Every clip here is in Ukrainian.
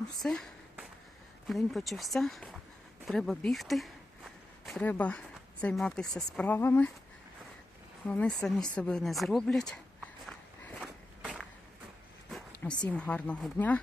Ну все, день почався. Треба бігти, треба займатися справами. Вони самі себе не зроблять. Усім гарного дня.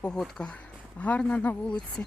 Погодка гарна на вулиці.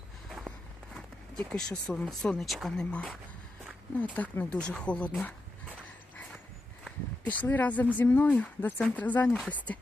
Тільки що сон, сонечка нема. Ну, а так не дуже холодно. Пішли разом зі мною до центру зайнятості.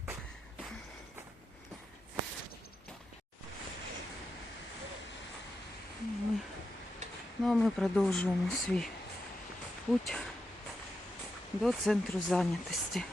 Ми, ну, а ми продовжуємо свій путь до центру зайнятості.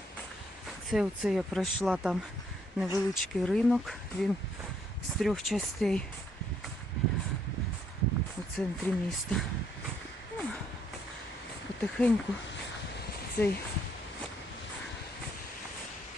Це оце я пройшла там невеличкий ринок. Він з трьох частей у центрі міста. Ну, потихеньку цей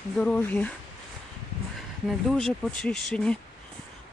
дороги не дуже почищені.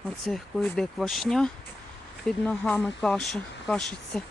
Оце койде квашня під ногами каша, кашиться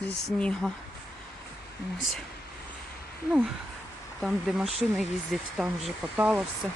зі снігу. Ось. Ну, там, де машини їздять, там вже потало все.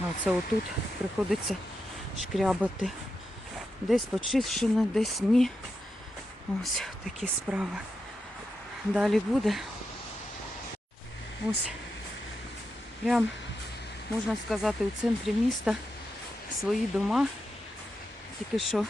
А це отут приходиться шкрябати. Десь почищено, десь ні. Ось такі справи. Далі буде. Ось прям, можна сказати, у центрі міста свої дома. Тільки що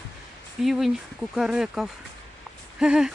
півень кукарекав.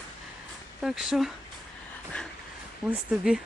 Так що ось тобі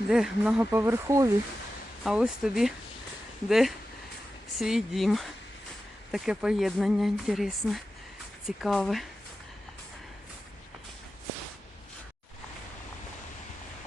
де многоповерхові, а ось тобі де свій дім. Таке поєднання інтересне, цікаве.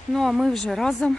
Ну, а ми вже разом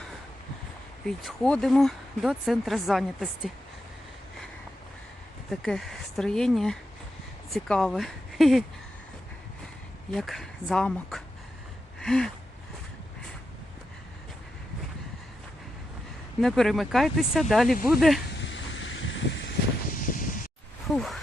підходимо до центру зайнятості. Таке строєння цікаве, як замок. Не перемикайтеся, далі буде. Фух,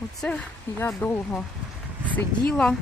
оце я довго сиділа,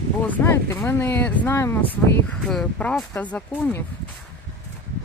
бо знаєте, ми не знаємо своїх е, прав та законів.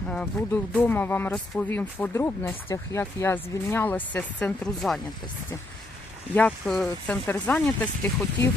Е, Буду вдома вам розповім в подробностях, як я звільнялася з центру зайнятості. Як е, центр зайнятості хотів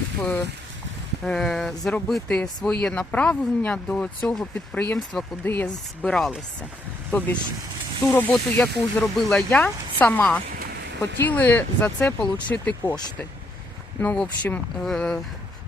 е, зробити своє направлення до цього підприємства, куди я збиралася. Тобі ж ту роботу, яку зробила я сама, хотіли за це отримати кошти. Ну, в общем,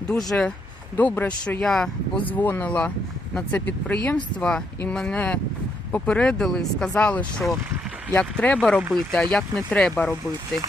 дуже добре, що я подзвонила на це підприємство і мене попередили сказали, що як треба робити, а як не треба робити.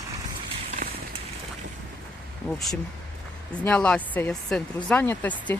В общем, знялася я з центру зайнятості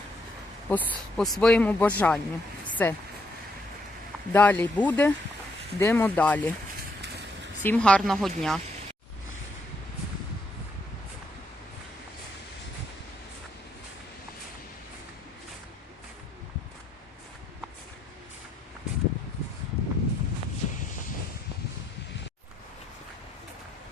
по, по своєму бажанню. Все. Далі буде, йдемо далі. Всім гарного дня.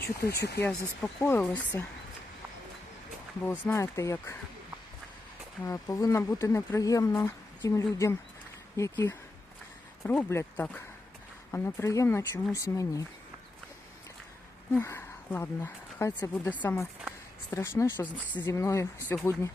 Чуточок я заспокоїлася, бо знаєте, як е, повинно бути неприємно тим людям, які роблять так, а неприємно чомусь мені. Ну, ладно, хай це буде саме страшне, що зі мною сьогодні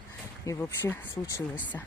і взагалі случилося.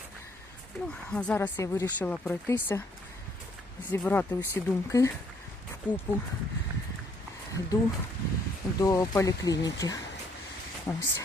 Ну, а зараз я вирішила пройтися, зібрати усі думки в купу. Йду до поліклініки. Ось.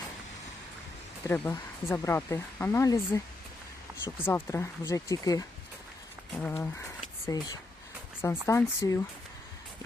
Треба забрати аналізи, щоб завтра вже тільки е, цей санстанцію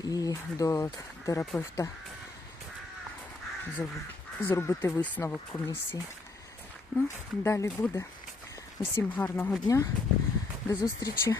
і до терапевта зробити висновок комісії. Ну, далі буде. Усім гарного дня. До зустрічі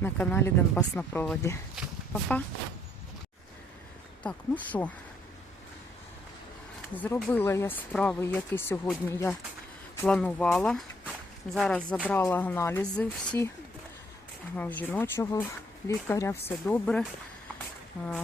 на каналі Донбас на проводі. Па-па! Так, ну що, зробила я справи, які сьогодні я планувала. Зараз забрала аналізи всі е, жіночого лікаря, все добре. Е,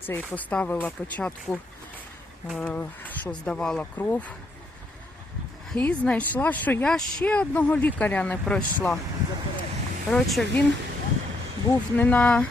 Це і поставила початку, е, що здавала кров. І знайшла, що я ще одного лікаря не пройшла. Коротше, він був не на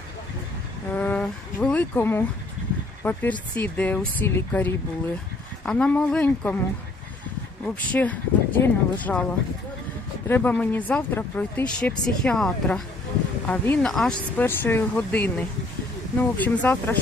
великому папірці, де усі лікарі були. А на маленькому взагалі віддільно лежала. Треба мені завтра пройти ще психіатра. А він аж з першої години. Ну, в общем, завтра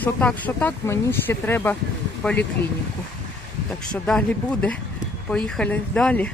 що так, що так, мені ще треба поліклініку. Так що далі буде. Поїхали далі.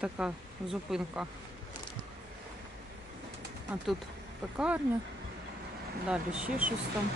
Така зупинка. А тут пекарня, далі ще щось там.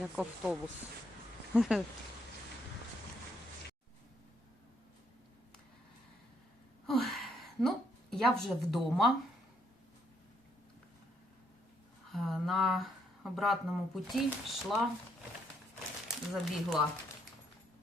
Як автобус. Ну, я вже вдома. Е, На обратному путі йшла, забігла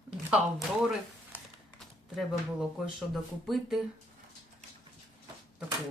до Аврори. Треба було кое-що докупити. Таку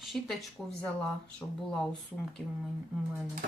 щіточку взяла, щоб була у сумці у мене.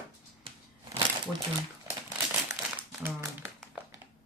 Потім, е,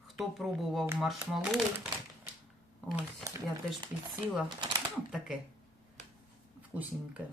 хто пробував маршмеллоу, ось я теж підсіла. Ну, таке вкусненьке.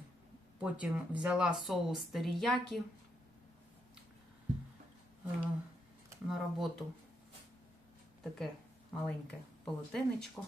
Потім взяла соус теріякі е, на роботу. Таке маленьке полотенечко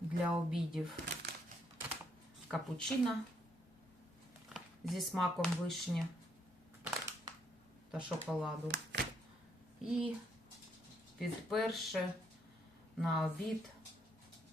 для обідів. Капучино зі смаком вишні та шоколаду. І підперше на обід,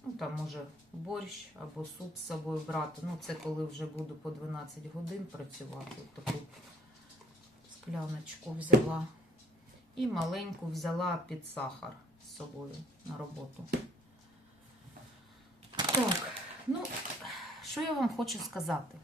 ну там може борщ або суп з собою брати. Ну, це коли вже буду по 12 годин працювати. Таку скляночку взяла. І маленьку взяла під сахар з собою на роботу. Так, ну, що я вам хочу сказати?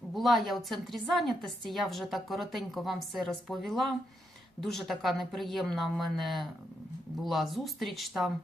Була я у центрі зайнятості, я вже так коротенько вам все розповіла. Дуже така неприємна в мене була зустріч там.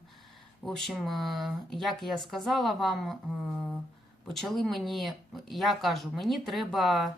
В общем, е, як я сказала вам, е, почали мені, я кажу, мені треба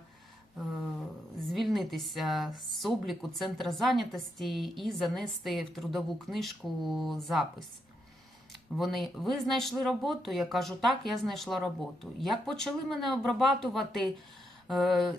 е, звільнитися з обліку центру зайнятості і занести в трудову книжку запис. Вони, ви знайшли роботу? Я кажу, так, я знайшла роботу. Як почали мене обрабатувати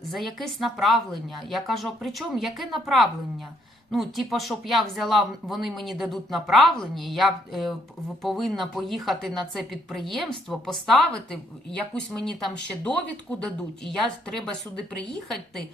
за якесь направлення? Я кажу, при чому яке направлення? Ну, типа, щоб я взяла, вони мені дадуть направлення, я е, повинна поїхати на це підприємство, поставити, якусь мені там ще довідку дадуть, і я треба сюди приїхати,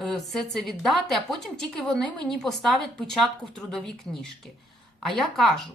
е, все це віддати, а потім тільки вони мені поставлять печатку в трудові книжки. А я кажу,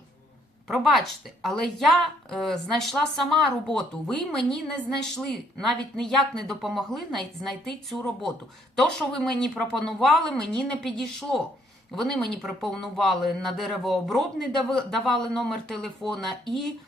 Пробачте, але я е, знайшла сама роботу. Ви мені не знайшли, навіть ніяк не допомогли знайти цю роботу. То, що ви мені пропонували, мені не підійшло. Вони мені пропонували на деревообробний давали номер телефона і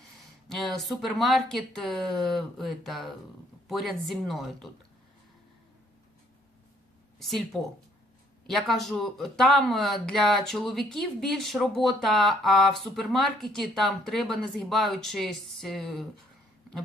е, супермаркет е, ета, поряд зі мною тут. Сільпо. Я кажу, там е, для чоловіків більш робота, а в супермаркеті там треба, не згибаючись, е,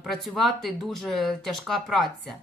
працювати дуже тяжка праця.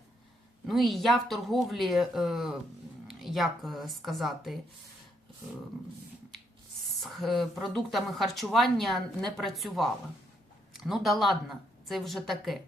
Ну і я в торговлі, е, як е, сказати, е, з продуктами харчування не працювала. Ну да ладно, це вже таке.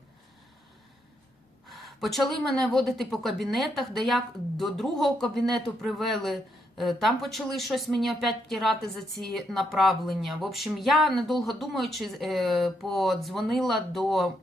Почали мене водити по кабінетах, де я до другого кабінету привели. Е, Там почали щось мені опять втирати за ці направлення. В общем, я, недовго думаючи, е, подзвонила до е,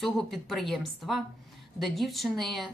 цього підприємства, до дівчини,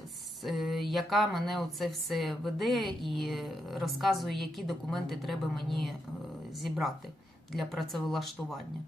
е, яка мене оце все веде і розказує, які документи треба мені е, зібрати для працевлаштування.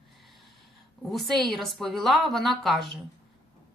Усе їй розповіла, вона каже.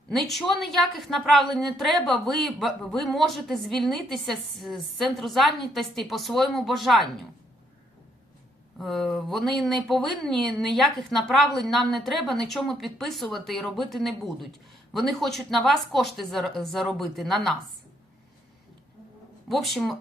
Нічого ніяких направлень не треба. Ви, ви можете звільнитися з центру зайнятості по своєму бажанню. Е, Вони не повинні ніяких направлень нам не треба, нічому підписувати і робити не будуть. Вони хочуть на вас кошти заробити, на нас. В общем, е,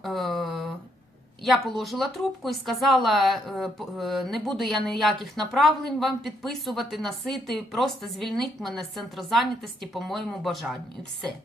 я положила трубку і сказала: е, не буду я ніяких направлень вам підписувати, носити, просто звільніть мене з центру зайнятості по моєму бажанню. Все.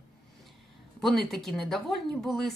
Вони такі недовольні були.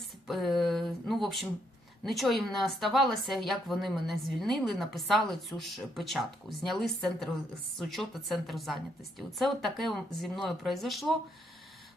Ну, в общем, нічого їм не оставалося, як вони мене звільнили, написали цю ж печатку, зняли з центру з учету центру зайнятості. Оце от таке зі мною произошло.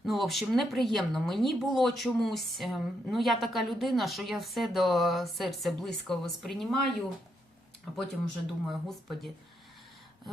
Ну, в общем, неприємно мені було чомусь. Ем, Ну, я така людина, що я все до серця близько сприймаю, а потім вже думаю, господі,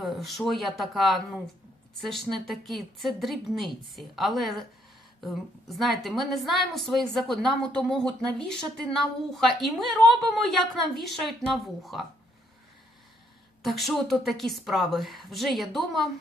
е, що я така, ну, це ж не такі, це дрібниці. Але, знаєте, ми не знаємо своїх законів. Нам ото можуть навішати на вуха, і ми робимо, як нам вішають на вуха. Так що, ото такі справи. Вже я вдома,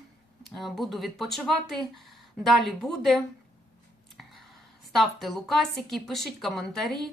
буду відпочивати. Далі буде. Ставте лукасики, пишіть коментарі.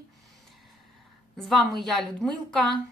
З вами я, Людмилка,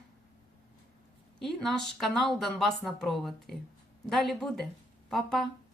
і наш канал Донбас на проводі. Далі буде. Па-па!